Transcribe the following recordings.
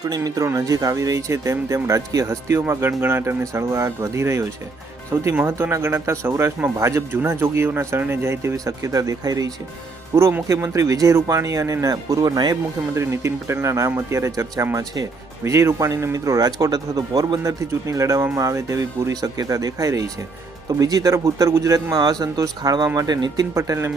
ચૂંટણી મિત્રો નજીક આવી રહી છે, તેમ તેમ રાજકીય હસ્તીઓમાં ગણગણાટ અને સળવાટ વધી રહ્યો છે. સૌથી મહત્વના ગણાતા સૌરાષ્ટ્રમાં ભાજપ જૂના જોગીઓના શરણે જાય તેવી શક્યતા દેખાઈ રહી છે. પૂર્વ મુખ્યમંત્રી વિજય રૂપાણી અને પૂર્વ નાયબ મુખ્યમંત્રી નીતિન પટેલના નામ અત્યારે ચર્ચામાં છે. વિજય રૂપાણીને મિત્રો રાજકોટ અથવા તો પોરબંદરથી ચૂંટણી લડાવવામાં આવે તેવી પૂરી શક્યતા દેખાઈ રહી છે. તો બીજી તરફ ઉત્તર ગુજરાતમાં અસંતોષ ખાળવા માટે નીતિન પટેલને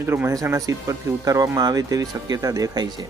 મિત્રો મહેસાણા સીટ પરથી ઉતારવામાં આવે તેવી શક્યતા દેખાય છે.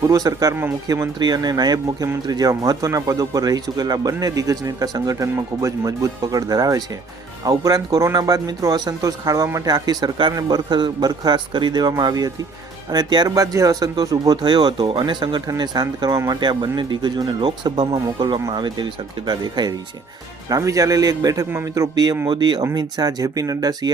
પૂર્વ સરકારમાં મુખ્યમંત્રી અને નાયબ મુખ્યમંત્રી જેવા મહત્વના પદો પર રહી ચૂકેલા બંને દિગ્ગજ નેતા સંગઠનમાં ખૂબ જ મજબૂત પકડ ધરાવે છે. આ ઉપરાંત કોરોના બાદ મિત્રો અસંતોષ ખાળવા માટે આખી સરકારને બરખ, બરખાસ્ત કરી દેવામાં આવી હતી અને ત્યારબાદ જે અસંતોષ ઊભો થયો હતો અને સંગઠનને શાંત કરવા માટે આ બંને દિગ્ગજોને લોકસભામાં મોકલવામાં આવે તેવી શક્યતા દેખાઈ રહી છે. લાંબી ચાલેલી એક બેઠકમાં મિત્રો PM Modi, Amit Shah, JP Nadda, C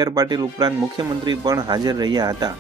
R Patil ઉપરાંત મુખ્યમંત્રી પણ હાજર રહ્યા હતા.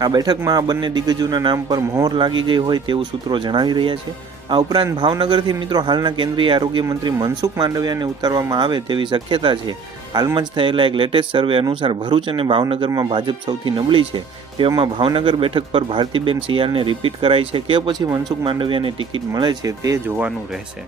આ બેઠકમાં આ બંને દિગ્ગજોના નામ પર મોહર લાગી ગઈ હોય તેવું સૂત્રો જણાવી રહ્યા છે. આ ઉપરાંત ભાવનગરથી મિત્રો હાલના કેન્દ્રીય આરોગ્ય મંત્રી મનસુખ માંડવિયાને ઉતારવામાં આવે તેવી શક્યતા છે. હાલમાં જ થયેલા એક લેટેસ્ટ સર્વે અનુસાર ભરૂચ અને ભાવનગરમાં ભાજપ સૌથી નબળી છે. તેવામાં ભાવનગર બેઠક પર ભારતીબેન સિયાલને રિપીટ કરાઈ છે કે પછી મનસુખ માંડવિયાને ટિકિટ મળે છે તે જોવાનું રહેશે.